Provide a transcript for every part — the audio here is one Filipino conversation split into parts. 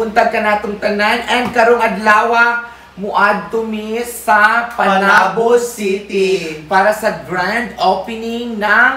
buntag ka natong tanan and karong adlaw muadto mi sa Panabo Panabo City. para sa grand opening ng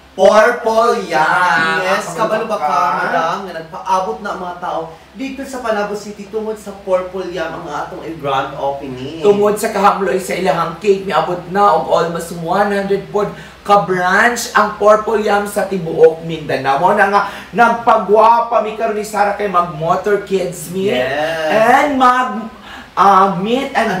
Purple Yam. Yeah. Yes, kabalo ba ka, madam, nga nagpaabot na ang mga tao dito sa Panabo City tungod sa Purple Yam ang atong grand opening. tungod sa kahamloy sa ilahang cake miabot na og almost 100 pod ka branch ang Purple Yam sa tibuok Mindanao. Mo na nga nagpagwapa mi karon ni Sara kay mag motor kids meet Yes. and mag ah, meet and And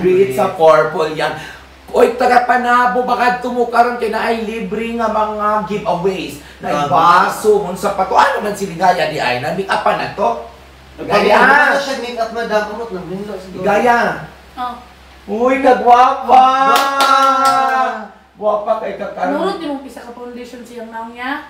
greet. sa Purple Yam. Oy, taga Panabo, baka tumukaron kay na ay libre nga mga giveaways. Na Tama. baso, unsa pa to. Ano man si Ligaya di ay, na-make up pa na to. Gaya! Gaya! Ano siya make up, madam? Amot lang, nilo siguro. Ligaya! Oh. Uy, kagwapa! Gwapa! Gwapa kay kakaroon. Nurot yung isa ka foundation siyang naong niya.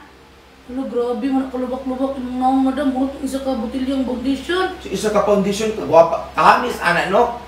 Ano, grabe, man kalubak-lubak yung naong madam. Murot yung isa ka botilyang foundation. Si isa ka foundation, kagwapa. Kamis, ana, no?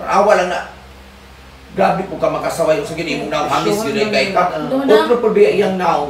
Parawa lang na. Grabe po ka makasaway sa gini mong naong hamis yun ay kay ka. Otro po biya iyang naong.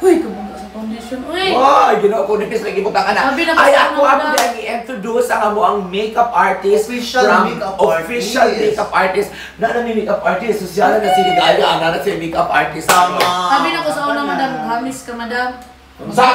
Uy, kabungga sa foundation. Uy! Ay, ginawa ko nipis lagi ana. Sabi na Ay, kasi ako ako na- i-introduce ang amo ang makeup artist. Official makeup Official artist. makeup artist. Na na may makeup artist. Sosyal na si Ligaya. Na na si makeup artist. Tama. Sabi na ko sa una, madam, hamis ka, madam. Sa?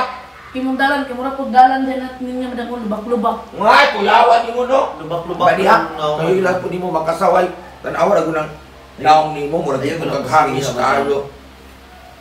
Kimong dalan, kimura po dalan din at ninyo, madam, kung lubak-lubak. Ngay, kulawan ni mo no. Lubak-lubak. Baliha, kayo lang po ni mo makasaway. Tanawa na ko ng naong ni mo, wala ko kaghamis siya, kayo.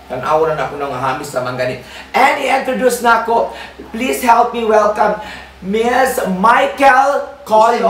Tanawa na ako ng hamis sa mangganit. And i-introduce na ako, please help me welcome Miss Michael Colon.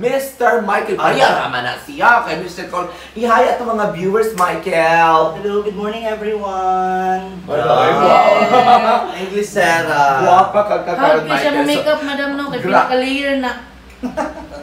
Mr. Michael. Ay, Ay, naman na siya kay Mr. Colon. Ihaya to mga viewers, Michael. Hello, good morning everyone. Wow. English, Sarah. Guwapa kakaroon, ka siya Michael. mo So, makeup, madam, no? Kay Gra- pinaka-layer na.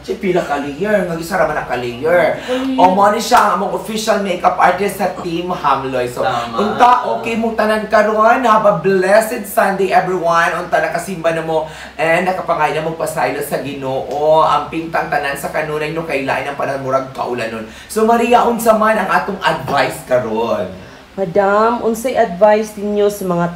Si pila ka layer, nga gisa ra man ka layer. O mo ni siya ang among official makeup artist sa Team Hamloy. So, Tama. unta okay mong tanan karon. Have a blessed Sunday everyone. Unta nakasimba na mo and nakapangay na mo pasaylo sa Ginoo. Ang pintang tanan sa kanunay no kay lain ang panamurag kaulanon. So Maria unsa man ang atong advice karon? Madam, unsay advice ninyo sa mga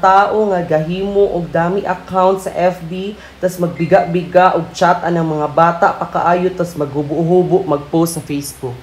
tao nga gahimo og dami account sa FB tas magbiga-biga og chat ang mga bata pakaayo tas maghubo-hubo mag-post sa Facebook?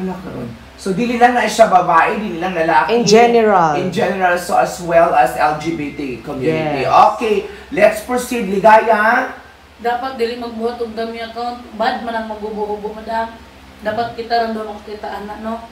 Hala karon. So dili lang na siya babae, dili lang lalaki. In general. In general, so as well as LGBT community. Yes. Okay, let's proceed. Ligaya. Dapat dili magbuhat og dami account. Bad man ang magubo-ubo, madam. Dapat kita rin doon makita anak, no?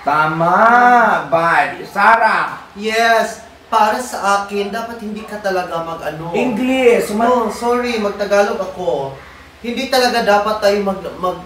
Tama, bad. Sarah, Yes, para sa akin, dapat hindi ka talaga mag-ano. English. Oh, sorry, magtagalog ako. Hindi talaga dapat tayo mag mag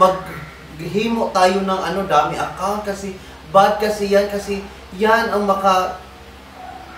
maghimo tayo ng ano dami account kasi bad kasi yan kasi yan ang maka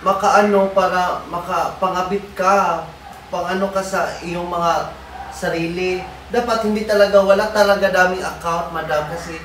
maka ano para makapangabit ka pang ano ka sa iyong mga sarili dapat hindi talaga wala talaga daming account madam kasi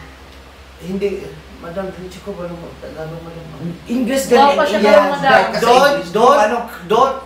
hindi madam hindi ko ba magtagalog madam English Guwapa ganyan. siya Yes, karon, madam. kasi don't English. don't Ano, don't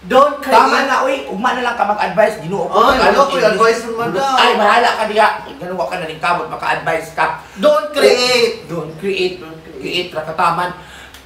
don't create Tama na, uy. Ugma na lang ka mag-advise. Ginoo ko. Ay, Ano, ko yung advice mo, madam. Ay, bahala ka diya. Ganuwa ka na rin kamot. Maka-advise ka. don't create Don't create. Create ra kataman.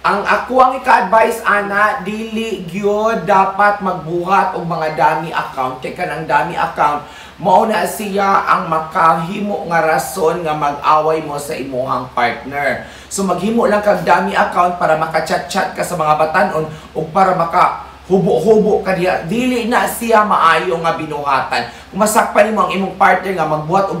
Ang ako ang ika-advise ana dili gyud dapat magbuhat og mga dami account kay kanang dami account mao na siya ang makahimo nga rason nga mag-away mo sa imuhang partner. So maghimo lang kag dami account para maka-chat-chat ka sa mga batanon ug para maka hubo-hubo ka diya. Dili na siya maayo nga binuhatan. Masakpan nimo ang imong partner nga magbuhat og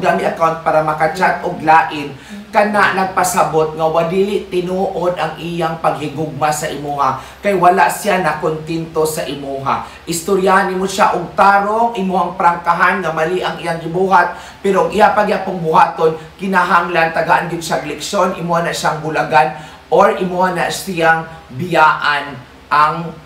dami account para maka-chat og lain, kana nagpasabot nga wadili tinuod ang iyang paghigugma sa imuha kay wala siya nakontinto sa imuha istoryahan nimo siya og tarong imuhang prangkahan nga mali ang iyang gibuhat pero iya pagyapong buhaton kinahanglan tagaan gyud siya leksyon imuha na siyang bulagan or imuha na siyang biyaan ang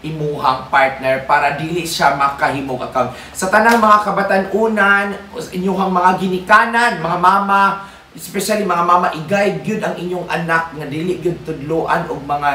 imuhang partner para dili siya makahimog account. Sa tanang mga kabatan-unan, inyong mga ginikanan, mga mama, especially mga mama, i-guide gyud ang inyong anak nga dili gyud tudloan og mga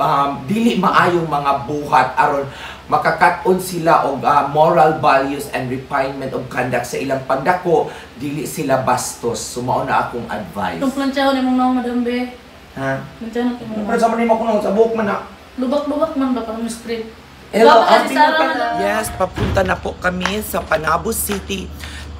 um, dili maayong mga buhat aron makakat-on sila og uh, moral values and refinement of conduct sa ilang pagdako dili sila bastos. Sumao na akong advice. Itong planchaho ni mong naong, madam, be. ha? Planchaho na pero sa man nimo kuno sa buhok man na Lubak-lubak man ba parang script? Hello, kasi Ate, Sarah. Yes, papunta na po kami sa Panabo City.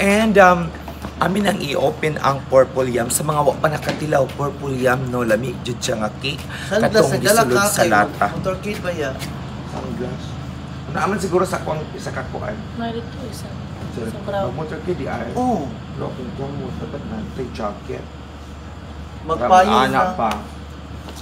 And um, amin ang i-open ang Purple Yam. Sa mga wa pa nakatilaw, Purple Yam, no, lamig jud siya nga cake. Katong gisulod ka sa lata. Motorcade ba ya? Naaman siguro sa kuang sa kakuan. May dito isa. Sa brown. motor kid di ay. Oh, Looking jam mo dapat na tay jacket. magpayo anak na. pa.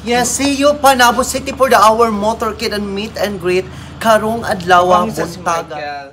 Yes, see you Panabo City for the hour motorcade and meet and greet karong adlaw buntaga.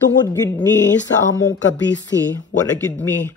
Tungod gid ni sa among kabisi, wala gid mi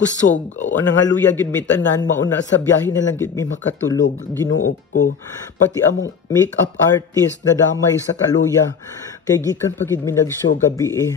kusog o nangaluya gid mi tanan mauna sa biyahe na lang gid mi makatulog ginuog ko. Pati among makeup artist na damay sa kaluya kay gikan pa gid mi nag-show gabi eh.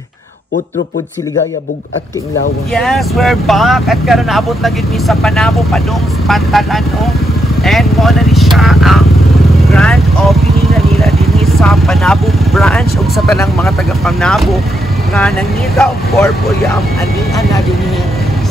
Utro pod si Ligaya bugat king lawa. Yes, we're back at karon naabot na gid mi sa Panabo padong Pantalan no. And mo na ni siya ang grand opening na nila dinhi sa Panabo branch ug sa tanang mga taga Panabo nga nangita og purple yam aning ana dinhi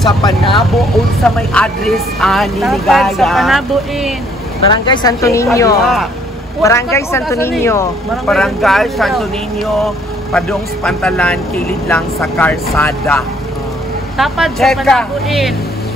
sa Panabo unsa may address ani Ligaya. Tapos sa Panabuin. Barangay Santo Niño. Barangay Santo Niño. Barangay Santo Niño, Padong Pantalan, kilid lang sa Karsada. Tapad sa. Panabuin.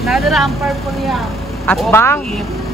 Nadala ang purple yan. At bang.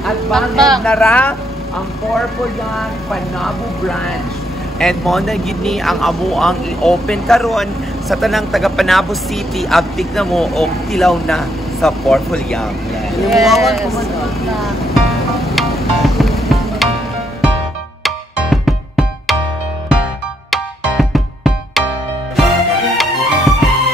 At At bang. nara ang Purple yan, Panabo branch. And mo na gid ni ang amo ang i-open karon sa tanang taga Panabo City uptik na mo og tilaw na sa Purple Yam.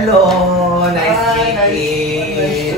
Yan. Limuwawan ko Yes. man. good na. Hello, nice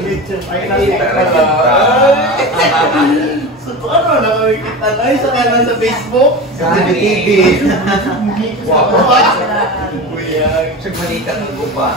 meeting. So, ano na kami kita tayo sa Facebook? Sa TV. Wow. Kuya. Siya manita ng gupa.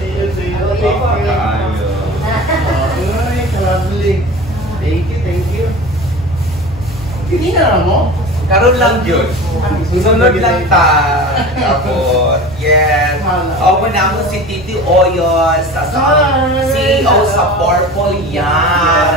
See you, see you. Thank you. Ay, lovely. Thank you, thank you. Hindi na mo? Karon lang yun. Sunod lang ta. Tapos, yes. Ako na mo si Titi Oyos, sa sa CEO sa Purple Yan.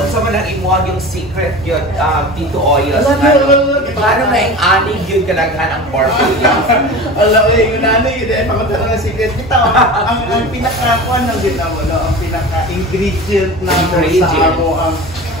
Kung sa man ang imuwag yung secret yun, um, Tito Oyos. Ano, paano na yung anig yun kalaghan ang Purple Yan? Alam ko yung nanay, yun eh, pagkatala ng secret. Kita, ang, ang pinaka-kuan ng no? ang pinaka-ingredient na sa amo, ang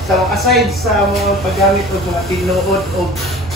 so aside sa mga paggamit o mga tinuod o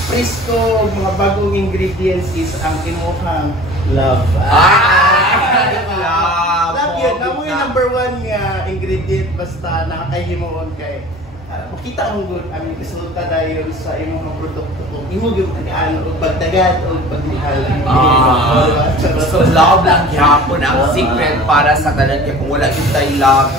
presko o mga bagong ingredients is ang imuhang love. Ah! Love! Love yun. Namo yung number one nga ingredient basta nakakahimuon kay uh, makita ang good ang resulta dahil sa imong mga produkto kung imo gyud tagaan o pagdagat o pagmihal Ah, so love lang gyapon ang secret para sa tanan kay kung wala gyud tay love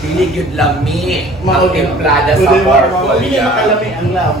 dili gyud lami ang templada sa Hindi yan. makalami ang love.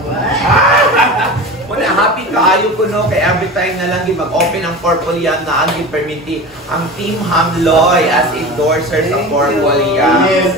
Muna happy kaayo ko no kay every time na lang mag-open ang purple yan na ang permiti ang team Hamloy as endorser sa purple yan. Yes.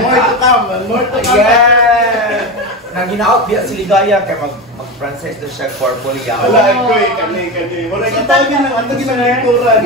More to come. More to come. Yes! Nang ginaot biya si Ligaya kay mag mag-Frances na siya purple yan. Wala ko eh, kani, kani. Mura ka tawag yun, ang yun ang likuran.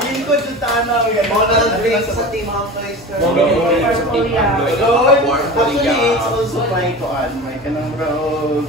Hindi ko dyan tanaw yan. Mo na drink sa Team Hamloy Mo gini sa team purple actually, it's also my kuan. May kanang bro,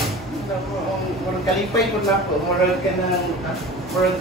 murag kalipay ko na ako. Murag ka ng, murag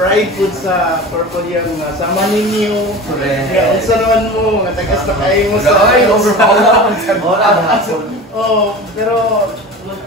fried food sa purple yung uh, sama ninyo. Correct. Kaya unsa naman mo, nga tagas na kayo mo sa... Ay, overpower sa na. Oh, pero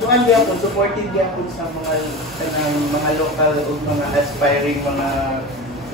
tuwan niya po, supported niya po sa mga kanang mga local o mga aspiring mga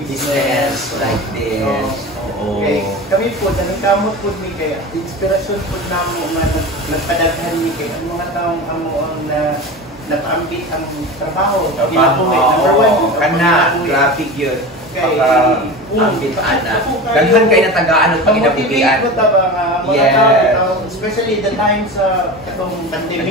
business like this. Oo. Okay. Kami po, nagkamot po ni kaya inspirasyon po namo nga nag- nagpadaghan ni kaya ang mga taong amo ang na napaambit ang trabaho. Ginabuhi. Number one, kana, traffic yun. Kay- Baka, Mm. ambit ana. Ako kayo- Daghan kayo na tagaan at Ang paginabuhian. motivate ko ta ba nga mga Yes. tao, especially the time sa katong pandemic.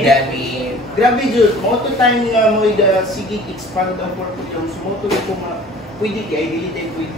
Pandemic. Grabe jud, mo to time nga mo ida sige expand ang portfolio. So mo to ko nga pwede kay dili tay pwede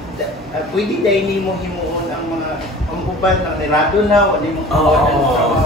uh, pwede dai nimo himuon ang mga ang uban ang nirado na, wala mo Oo.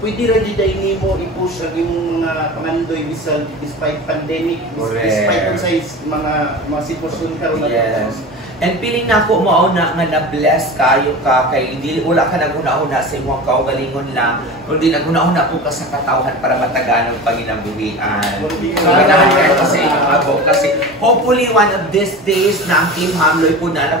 Pwede ra di dahil nimo i-push ang imong mga kamandoy bisag despite pandemic, Correct. despite sa mga mga sitwasyon karon na Yes. And piling na ako mao na nga na-bless kayo ka kay dili wala ka naguna-una sa imong kaugalingon lang kundi naguna-una po ka sa katawhan para matagan ang panginabuhian. So ganahan kasi ako kasi hopefully one of these days na ang team Hamloy po na na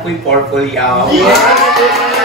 po'y yaw. Yes!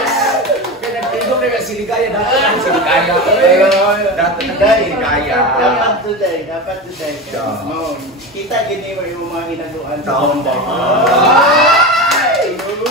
Siligaya dati ang siligaya. Dati na Today, siligaya. dapat today, dapat today. No, kita gini mo yung mga hinaluan sa. Honda.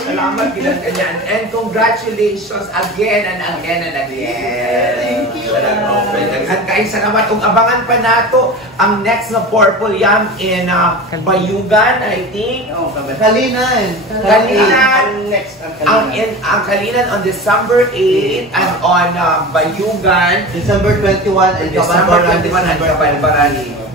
Salamat gilang ganyan. And congratulations again and again and again. You. Salamat. Daghan kayo salamat. Kung abangan pa nato ang next na Purple Yam in uh, Bayugan, I think. Oo, kabat. Kalinan. Kalinan. Ang next, ang Ang, kalinan. in, ang Kalinan on December 8 and on uh, Bayugan, December 21 and December Kabanbaran, 21 and Kabalbaran,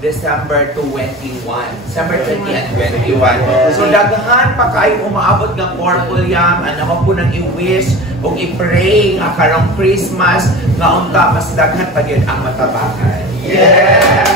December 21. December 20 and 21. So daghan pa kayo umaabot ng Purple Yam, ano ko po nang i-wish o i-pray nga karong Christmas nga unta mas daghan pa yun ang matabakan. Yes!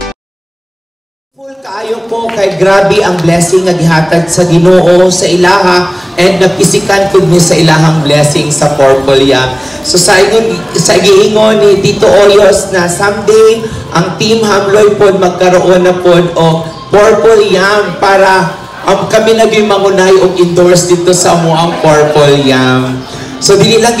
Kaayo po kay grabe ang blessing nga gihatag sa Ginoo sa ilaha and napisikan pud ni sa ilahang blessing sa Purple Yam. So sa ingon sa giingon ni Tito Oyos na someday ang team Hamloy pod magkaroon na pod o Purple Yam para um, kami naging mangunay og endorse dito sa amo ang Purple Yam. So dili lang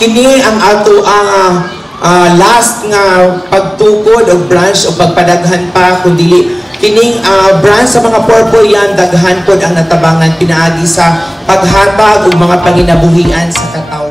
kini ang ato ang ah, ah, last nga pagtukod o branch o pagpadaghan pa kundi kining ah, branch sa mga purple yan daghan pod ang natabangan pinaagi sa paghatag og mga panginabuhian sa katawhan.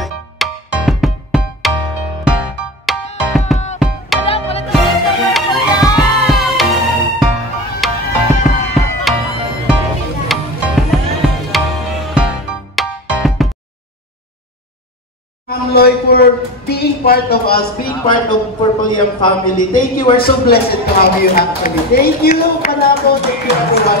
Ma'am Loy, for being part of us, being part of Purple Young family. Thank you. We're so blessed to have you actually. Thank you, Panabo. Thank you, everyone.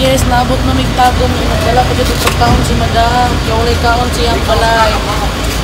Yes, naabot na may tago mo. Wala pa dito sa taon si madam. Kaya walay kaon siyang balay.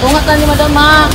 Tungat na ni madam ha.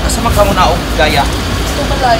Asa man ka muna og gaya? Gusto balay.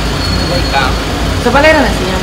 ka. Sa balay na na siya.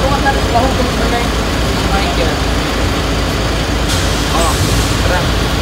Tungat na rin sa lahong balay.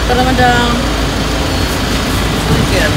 Tara. Madam. Weekend.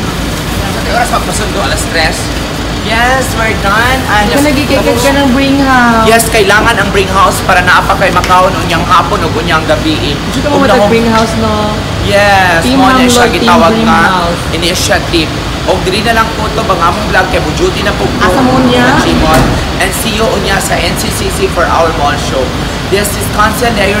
Sa oras magpasundo alas 3. Yes, we're done. And Kung nagkikikit ka ng bring house. Yes, kailangan ang bring house para naapa kay makaon unyang hapon ug unyang gabi. Gusto mo matag bring house no? Yes, Team mo niya siya gitawag House. initiative. O diri na lang po to bang among vlog kay duty na po ko. Asa mo niya? Simon. And see you unya sa NCCC for our mall show. This is Consigliere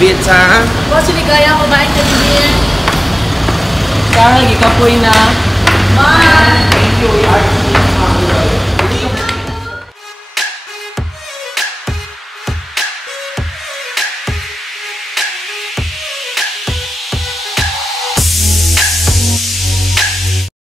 Vita. Kung sili kaya ko ba ito din? Kahit ikapoy na. Bye! Thank you, RT.